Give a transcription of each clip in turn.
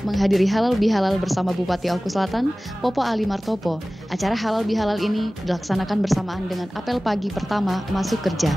menghadiri halal bihalal bersama Bupati Oku Selatan, Popo Ali Martopo. Acara halal bihalal ini dilaksanakan bersamaan dengan apel pagi pertama masuk kerja.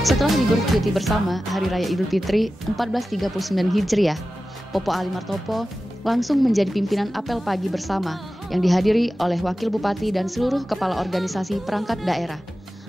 Setelah libur cuti bersama Hari Raya Idul Fitri 1439 Hijriah, Popo Ali Martopo langsung menjadi pimpinan apel pagi bersama yang dihadiri oleh Wakil Bupati dan seluruh kepala organisasi perangkat daerah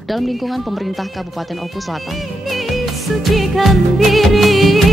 dalam lingkungan pemerintah Kabupaten Oku Selatan. Sucikan diri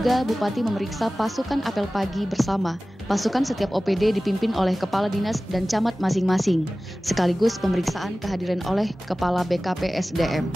juga Bupati memeriksa pasukan apel pagi bersama. Pasukan setiap OPD dipimpin oleh kepala dinas dan camat masing-masing, sekaligus pemeriksaan kehadiran oleh kepala BKP SDM.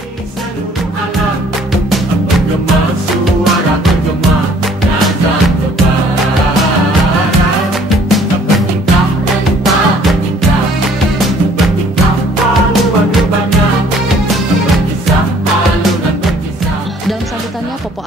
Dalam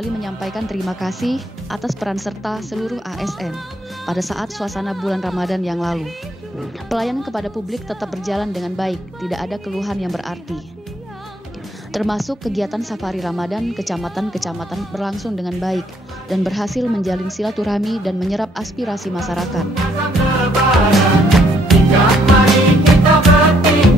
sambutannya, Popo Ali menyampaikan terima kasih atas peran serta seluruh ASN pada saat suasana bulan Ramadan yang lalu. Pelayanan kepada publik tetap berjalan dengan baik, tidak ada keluhan yang berarti. Termasuk kegiatan safari Ramadan kecamatan-kecamatan berlangsung dengan baik dan berhasil menjalin silaturahmi dan menyerap aspirasi masyarakat.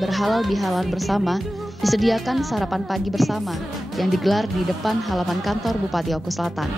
Berhalal bihalal bersama, disediakan sarapan pagi bersama yang digelar di depan halaman kantor Bupati Oku Selatan.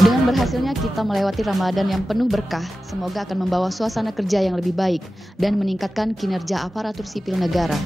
Dengan berhasilnya kita melewati Ramadan yang penuh berkah, semoga akan membawa suasana kerja yang lebih baik dan meningkatkan kinerja aparatur sipil negara.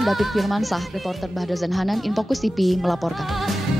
Kameramen David Firmansah, reporter Bahda Hanan, Infokus TV melaporkan.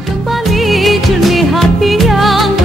kembali hati yang